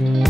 Bye.